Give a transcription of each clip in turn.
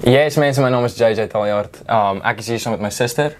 Yes mensen, mijn naam is JJ Taljard. Um, ek is hier saam met my suster.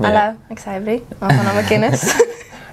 Hallo, ek is Hybrid, waarvan nou kennis.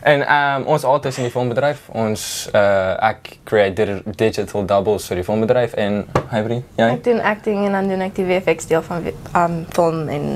En um, ons altyd in die filmbedryf. Ons uh, ek create di- digital doubles vir die filmbedryf en Hybrid, jy? ek doen acting en dan doen ek die VFX deel van um, film en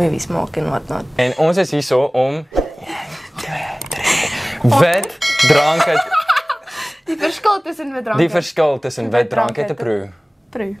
movies maak en wat not. En ons is hier so om wit dranke Die verskil tussen wit drank die verskil tussen wit dranke te proe. proe.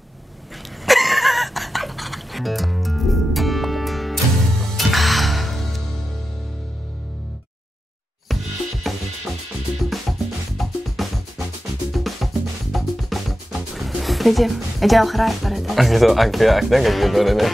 Weet je, het jy al geraai wat dit is? Ek weet al- ek ja, ek dink ek weet wat dit is.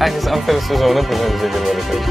Ek is amper so 100% seker wat dit is.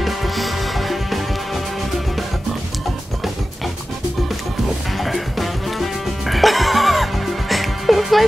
My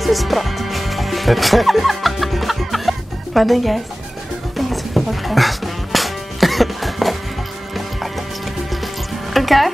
jy? Ek dink dit is 'n podcast. Okay,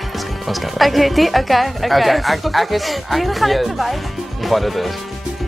Ons ek weet nie. Okay, okay. Okay, ek ek is ek Hierdie gaan ek weet verwys. wat dit is.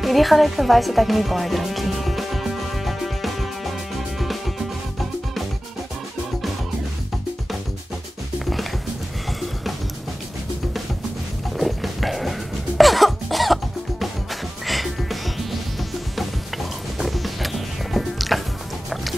Hierdie gaan ek verwys dat ek nie baie drink nie.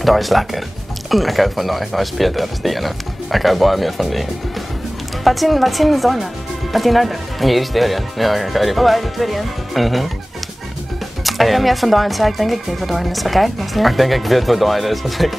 Daai is lekker. Ek hou van daai. Daai is beter as die ene. Ek hou baie meer van die. Wat sien wat sien is daai nou? Wat jy nou drink? Hier is die een. Ja, ek hou die O, van. uit die tweede een. Mhm. Ek En- hou meer van daai en so ek dink ek weet wat daai een is. Okay, mas nie. Ek dink ek weet wat daai is. Want ek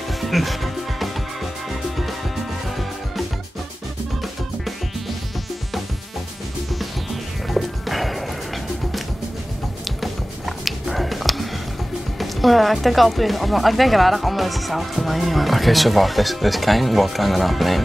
Ja, ek dink altyd almal ek dink regtig almal is dieselfde maar nie. maar- Okay, so wag, dis dis klein vodka en dan neem.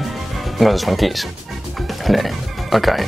Wat is van kies? Nee. Okay.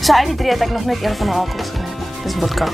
So uit die drie het ek nog net een van die alkohols geneem. Dis vodka.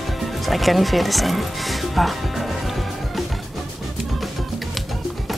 So ek kan nie vir julle sê nie. Wag.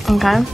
Okay.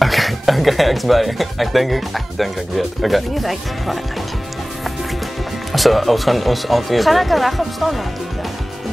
Okay, okay, ek's by. Ek dink ek ek dink ek weet. Okay. Nie reg baie dankie. So, ons gaan ons altyd Gaan ek reg op staan doen.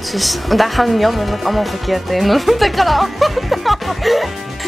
Soos want ek gaan heel moontlik almal verkeerd hê en dan moet ek al.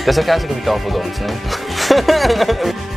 Dis okay as ek op die tafel dans, nee.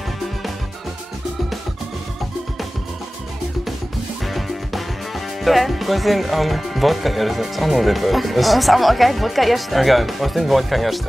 Okay. Kom sien, um vodka eers. Dit's almal dit word. Dis Ons almal okay, vodka eers. Okay, ons doen vodka eers.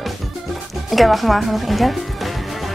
Okay, wag maar, nog een keer.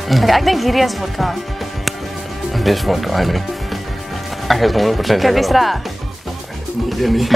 Okay, ek dink hierdie is vodka. Vodka. Ek is 100% Okay, is reg? Nee, nee.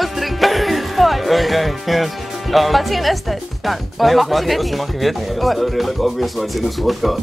Ons drink dit. Fine. Okay, yes. Um, Wat sien is dit? Dan. nee, mag mag ons nie. mag nie weet nie. O, Nou redelijk obvious wat in ons vodka.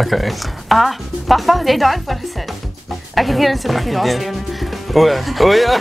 Okay. Ah, wag, wag, jy daai voor gesit. Ek het hier een. O ja. O ja.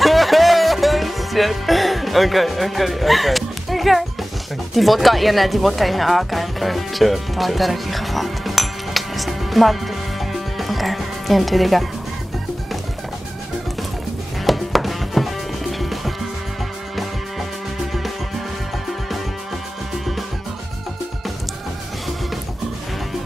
Shit. Okay, okay, okay. Okay. Die vodka ene, die vodka ene, ah, okay. Okay, cheers. Daai cheers. het ek gevat. Maar okay, een twee drie.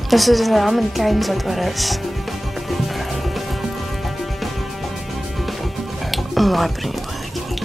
Dis is 'n kleins wat oor is. Oh, ek bring baie nie.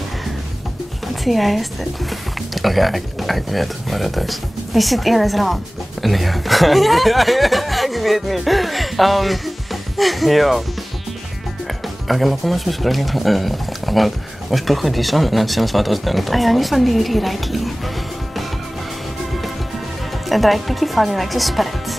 Wat sê jy is dit? Okay, ek ek weet wat dit is. Die soet een is raam. Nee. ek weet nie. Um ja. Okay, maar kom ons bespreek dit gewoon. Want ons proe dit saam en dan sien ons wat ons dink Ah ja, nie van die hierdie rykie. Dit ruik bietjie van die ryk so sprit.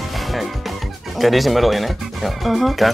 Okay, dis die middel een, hè? Ja. Mhm. Okay.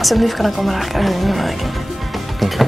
Asseblief kan ek hom reg kry nie maar ek. Okay.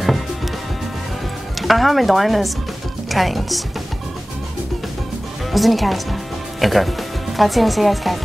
Aha, met daai is kleins. Ons doen die kleins nou. Okay. Wat sien jy as kyk?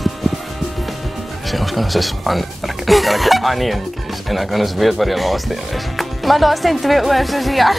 Sien ons kan ons is aan ek kan ek aan nie in kies en dan kan ons weet wat die laaste een is. Maar daar staan twee oor soos ja.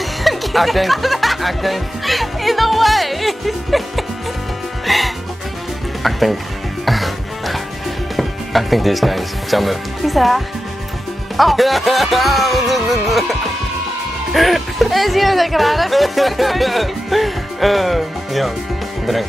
Ek dink ek dink Either way. ek dink ek dink dis guys. Jammer. Dis reg. Oh, is jy net rarig? Uh, ja, drink.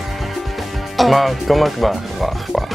Maar kom ek wag, wag, wag.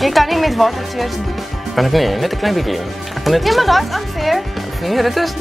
Jy kan nie met water cheers nie. Kan ek nie? Net 'n klein kan net Ja, maar daai is unfair. Nee, dit is.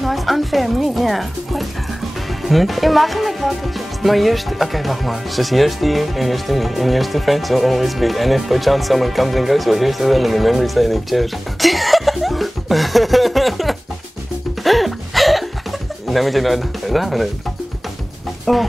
Daai is unfair, moenie nee. Hm? Jy mag nie met water cheers nie. Maar the, okay, wacht maar. So here's to you and here's to me and here's to friends will always be. And if by chance someone comes and goes, well here's to them and the memories they leave. Cheers. Dan moet je nou daar doen. Oh.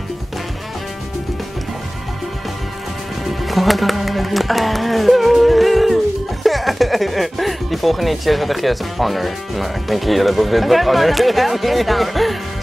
Die volgende cheers wat ik geef is honor. Maar ik denk jullie hebben ook dit maar honor. is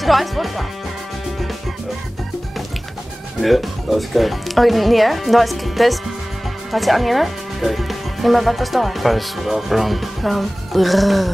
daai is vodka. Nee, dat is oké. Oh nee, daai is dis wat jy aan ene? Oké. Nee, maar wat was daai? Dat is rum. Ram.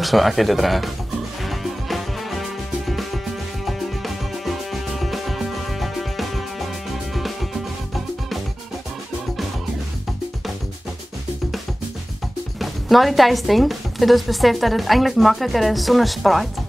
Zo, ik dit raar. Na die tasting het ons besef dat dit eintlik makliker is sonder Sprite.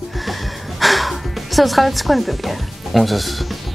So ons gaan dit skoon probeer. Ons is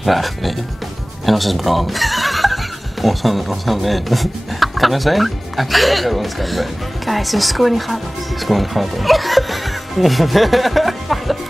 recht, nee. En ons is braaf. ons gaan, ons gaan wen. Kan zijn? Ik zeg dat ons kan wen. Okay, so skoon die gat. Is gewoon gaat om.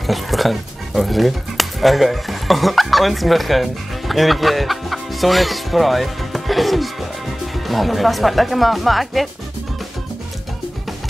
ons begin. Oh, is goed? Oké. ons begin. Iedere keer zonder spray. Is het spray. Man, Dit was maar maar maar ek weet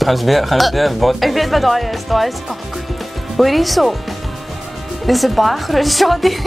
Gaan ze weer, gaan ze weer wat? ek weet wat daai is. Daai is kak. Hoor hierso. Dis 'n baie groot shot hier.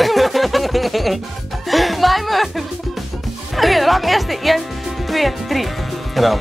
My man. Okay, ram eers 1 2 3. Ram.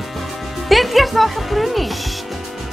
Het eers daar geproe nie.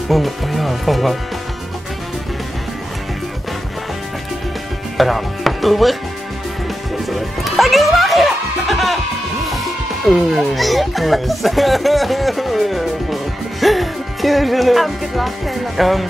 Oh, oh ja, oh, wat? Ram. Is terecht. Ek is reg hier. Quiz. Cheers, eintlik. Um,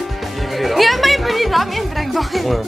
Nee, maar moet nie ram daai. oh.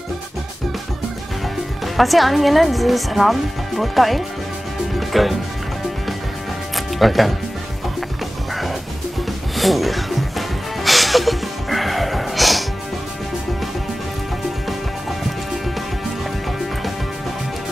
Wat aan die ene? Dis is ram, vodka en Oké. Oké.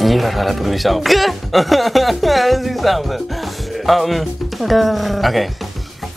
Hier gaat het broer zelf. Dat is hetzelfde. Um, Oké.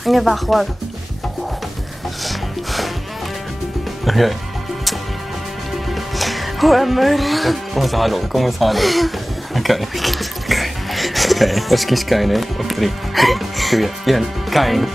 Nee, wag, wag. Oké. Homer. Kom eens harder, kom eens harder. Oké. Oké. Oké. Let's kies Kain, hè? Op drie. Twee. Kain.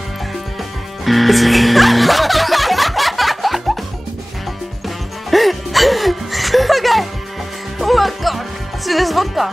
Okay. Oh my god. So dis vodka.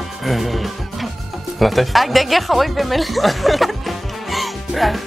Laat even. Ek dink jy gaan ooit weer kyk.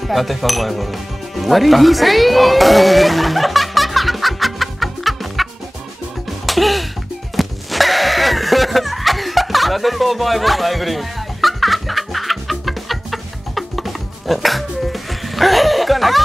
Laat even mooi worden. What did he say? Het mooi worden, mijn vriend. Kan ek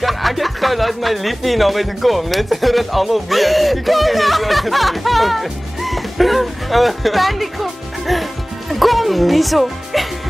Kan ek dit gou laat my liefie na my toe kom net sodat almal weet. Ek kan nie net laat dit doen. Candy kom. Kom hierso.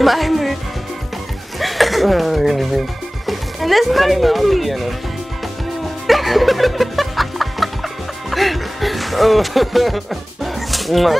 My moed. Oh, ek nie weet. En hande moed. teen of. Oh. Nou,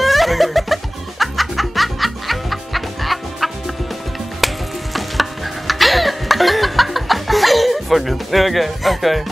Fuck it. Oké, oké.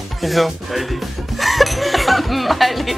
My lief.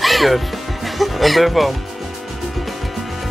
Cheers. En daarvan.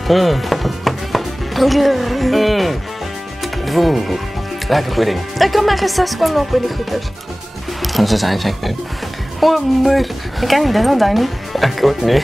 Mmm. Mmm. Oeh. Lekker pudding. Ek kan my gesig skoon maak met die goeders. Ons is eindelijk weer. O, moer. Ek kan nie dit onthou nie. Ik ook niet.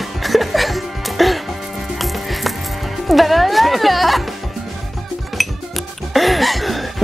Blablabla.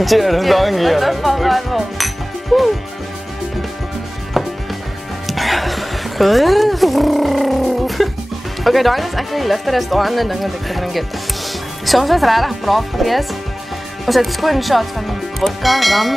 Cheers, dank je. Dat van my wel. Okay, daai is actually ligter as daai ander ding wat ek gedrink het. So ons was regtig braaf geweest. Ons het skoon shots van vodka, rum.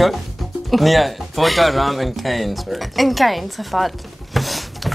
Ook? Nee, vodka, rum en cane spirit. en Cane's gevat.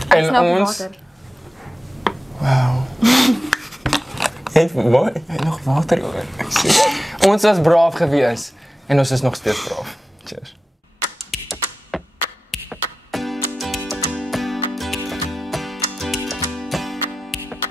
En ons... water. Mooi. Heeft nog water hoor. Ek sien. Ons was braaf geweest. En ons is nog steeds braaf. Cheers.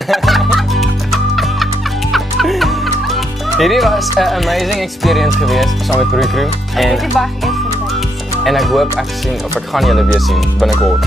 Hierdie was 'n amazing experience geweest saam met Broei Crew en Ek wag eers vir dit. en ek hoop ek sien of ek gaan julle weer sien binnekort.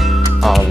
Um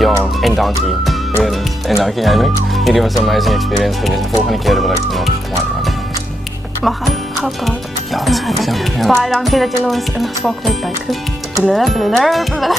ja, en dankie. Weer eens. En dankie Amy. Hierdie was 'n amazing experience geweest. De volgende keer wil ek nog maar Mag ek gou praat? Ja, asseblief, ja. ja. Baie dankie dat julle ons ingeskakel het by Kroep. Blur blur blur.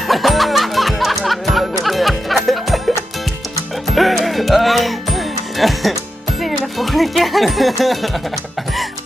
Sien julle volgende keer.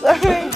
Sorry.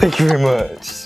Thank you very much.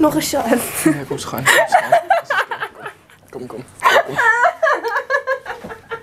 Nog 'n shot. Kom schuin. Kom, kom, kom.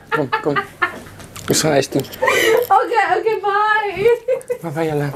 Kom, kom. Kom. Okay, okay, bye. Waar ben je?